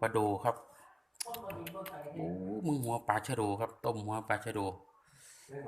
ปลาโดครับโอ้มึงหัวปลาชะโดครับ ต้มหัวปลาชะโด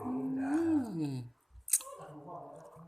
อืม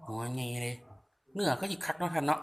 หัวไงเลยเนื้อก็ยิคักเนาะท่านเนาะ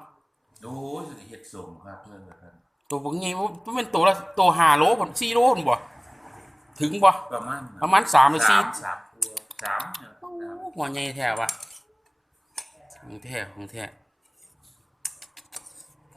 ดูสิเห็ดสมครับเพื่อนครับตัวบางไงมันเป็นตัวละตัวห้าโลผมสี่โลผมบ่ถึงบ่ประมาณประมาณสามหรือสี่สามตัวสามเนี่ยหัวไงแท้วะของแท้ของแท้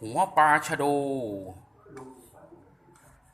หัวปลาชะโดอืม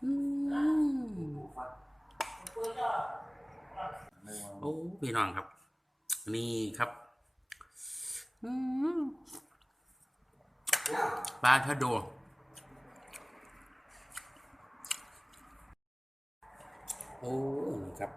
โอ้พี่น้องครับ นี่ครับปลาชะโดโอ้นี่ครับ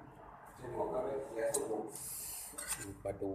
ปลาดู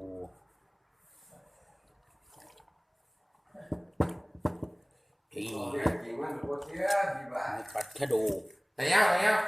นี่ปลาชะโดแต่ยังแต่ยัง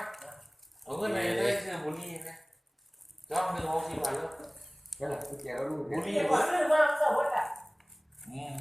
เอาเงินไปเลยซื้อบุรี่นะจ้องหนึ่งหกสิบบาทแล้วบุหรี่บ่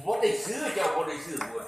บ่ได้ซื้อเจ้าบ่ได้ซื้อบ่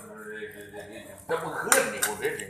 จะมึงขึ้นนี่บ่ได้เลย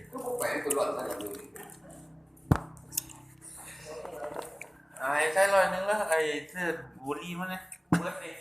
ไอ้ใช้ร้อยหนึงแล้วไอ้ซื้อบุหรี่มันนะเบิดเลย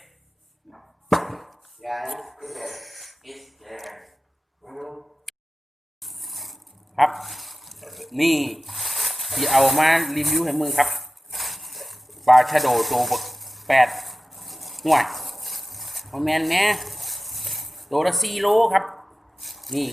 เอสแก ครับ นี่ที่เอามารีวิวให้มึงครับปลาชะโดตัวแปดห่วยพอแมนแน่ตัวละสี่โลครับ นี่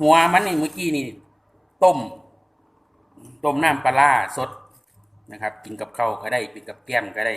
หัวมันนี่เมื่อกี้นี่ ต้ม ต้มน้ำปลาร้าสดนะครับ กินกับข้าวก็ได้กินกับแก้มก็ได้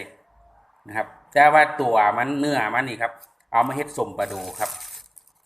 นะครับ แต่ว่าตัวมันเนื้อมันนี่ครับ เอามาเฮ็ดสมปลาโดครับ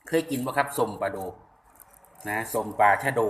เคยกินป่ะครับสมปลาโด นะสมปลาชะโด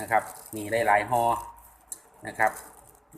นะครับนี่ได้หลายหอนะครับ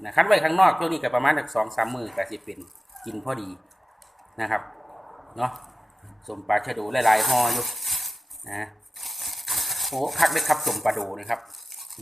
นะคัดไว้ข้างนอกช่วงนี้ก็ประมาณสักสองสามมือก็สิเป็นกินพอดีนะครับเนาะสมปลาชะโดหลายๆหออยู่นะโอ้คักเลยครับสมปลาโดนะครับ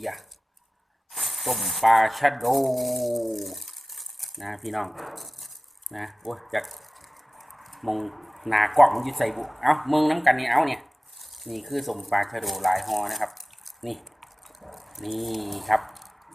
อย่าต้มปลาชะโดนะพี่น้องนะโอ้ยจากมงหนากล่องยึดใส่บุ เอามืองน้ำกันนี่เอาเนี่ย นี่คือสมปลาชะโดหลายฮอนะครับ นี่ นี่ครับ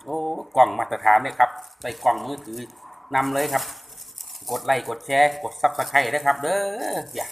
โอ้กล่องมาตรฐานเลยครับใส่กล่องมือถือนำเลยครับ กดไลค์กดแชร์กดซับสไครต์นะครับ เด้ออย่า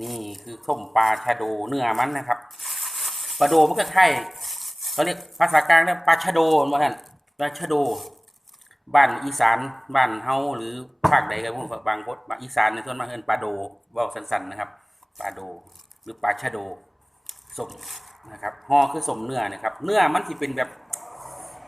นี่คือส้มปลาชะโดเนื้อมันนะครับปลาโดมันก็ใช่เขาเรียกภาษากลางเรียกปลาชะโดมาท่านปลาชะโด บ้านอีสานบ้านเฮาหรือภาคใดก็พวกบางคนอีสานในส่วนมากเอินปลาโดเว่าสั้นๆนะครับปลาโด รือปลาชะโดสมนะครับห่อคือสมเนื้อนะครับ เนื้อมันที่เป็นแบบ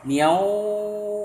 เหนียว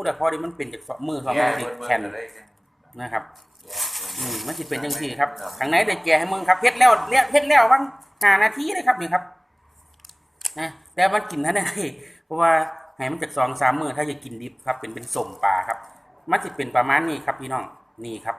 แต่พอดีมันเป็นจากมือสองมือที่แข็งนะครับอืมมันจะเป็นจังซี่ครับข้างในได้แก่ให้มึงครับเพชรแล้วเลี้ยเพชรแล้วบ้างห้านาทีเลยครับนี่ครับนะแต่มันกินท่านได้เพราะว่าให้มันจากสองสามมือถ้าจะกินดิบครับ เป็นเป็นสมปลาครับ มันจะเป็นประมาณนี้ครับพี่น้องนี่ครับ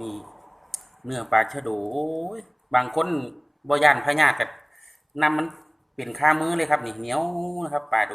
นี่เนื้อปลาชะโดโอ้ย บางคนบ่ย่านพญากับนำมันเป็นข้ามือเลยครับ นี่เหนียวนะครับปลาโด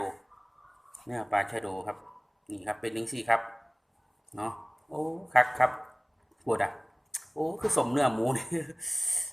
เนื้อปลาชะโดครับ นี่ครับเป็นลิงซี่ครับเนาะโอ้ครับครับปวดอะโอ้คือสมเนื้อหมูนี่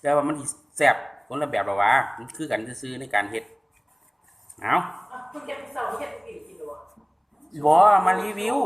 แต่ว่ามันสิแซ่บคนละแบบหรอวะมันคือกันซื้อๆในการเฮ็ดเอาคุณจะไปสอนเห็ดกี่กิโลบอมารีวิว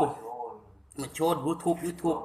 มาโชว์ยูทูบยูทูบ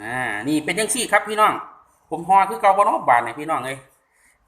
อ่านี่เป็นยังซี่ครับพี่น้อง ผมฮอคือเกาบเนอบานเนี่ยพี่น้องเลย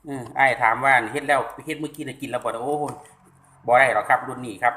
เออไอ้ายถามว่าเฮ็ดแล้วเฮ็ดเมื่อกี้น่ะกินแล้วบ่ได้โอ้โหบ่ได้หรอกครับรุ่นนี้ครับ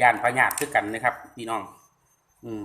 ย่านพญาติคือกันนะครับ พี่น้อง อืม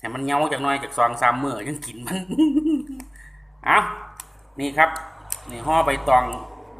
ให้มันเหงาจากหน้อยจากซองสามมื้อยังกินมันเอานี่ครับ นี่ห่อใบตอง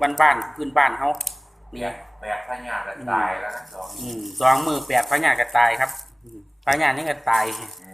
บ้านๆพื้นบ้านเฮานี่แปดพญาตตายแล้วนะสองอืมสองมือแปดพญาก็ตายครับอืมพญานี่ก็ตายอืมบ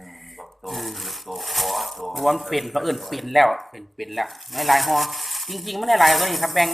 อก โตคือโตคอโตเพราะว่ามันเป็นเขาเอื่นเป็นแล้วเป็นเป็นแล้วไม่หลายหอจริงๆไม่ได้หลายก็นี่ครับแบ่ง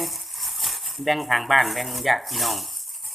แบ่งทางบ้านแบ่งญาติพี่น้อง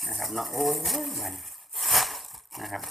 นะครับเนาะโอ้ยมันนะครับ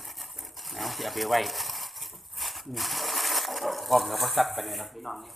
เอาเสียไปไว้อืมกล่องแล้วก็สัตว์ไปเลยนะพี่น้องนี่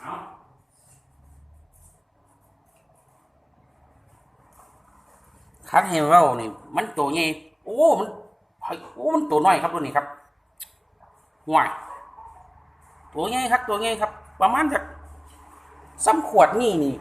เอาคัดให้เรานี่มันตัวใหญ่โอ้มันโอ้มันตัวน้อยครับตัวนี้ครับห่วยตัวใหญ่ครับ ตัวใหญ่ครับ ประมาณจากซ้ำขวดนี่นี่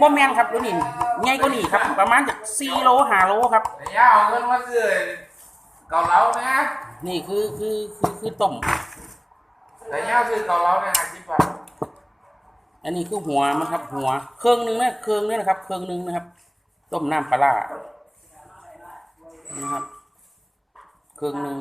บ่แมนครับตัวนี้ใหญ่กว่านี้ครับ ประมาณจากสี่โลห้าโลครับแต่ย่าเอาเงินมาซื้อเกาเหลานะนี่คือคือคือคือต้มแต่ย่าซื้อเกาเหลาเนี่ยห้าสิบบาทอันนี้คือหัวมันครับ หัว เครื่องหนึงนะเครื่องนึงนะครับ เครื่องหนึงนะครับ ต้มน้ำปลาร้า นะครับเครื่องหนึง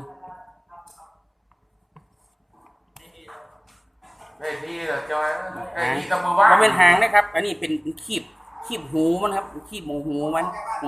ไอ้ที่เหรอจอยไอ้ที่ตะมือว่ามันเป็นหางนะครับ อันนี้เป็นขีบขีบหูมันครับขีบหมูหูมัน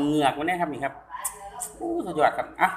เหงือกมันนะครับนี่ครับอู้สุดยอดครับอะ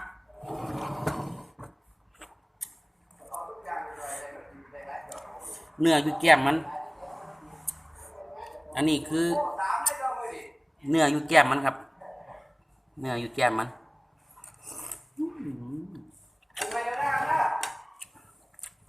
เนื้ออยู่แก้มมัน อันนี้คือ เนื้ออยู่แก้มมันครับ เนื้ออยู่แก้มมัน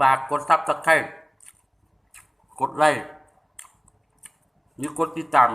ากกดซับสไครต์กดไลค์หรือกดติดตาม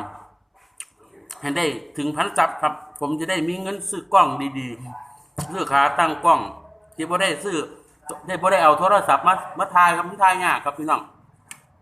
ให้ได้ถึงพันซับครับ ผมจะได้มีเงินซื้อกล้องดีๆซื้อขาตั้งกล้องที่บ่ได้ซื้อได้บ่ได้เอาโทรศัพท์มามาถ่ายครับมันถ่ายยากครับพี่น้อง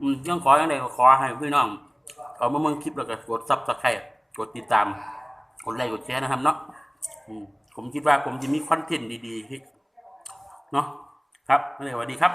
อืมยังขออย่างไรก็ขอให้พี่น้องเอามาเมืองคลิปแล้วก็กดซับสไครต์กดติดตาม กดไลค์กดแชร์นะครับเนาะผมคิดว่าผมจะมีคอนเทนต์ดีๆที่เนาะ ครับนั่นเลยสวัสดีครับ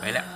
ไปแล้ว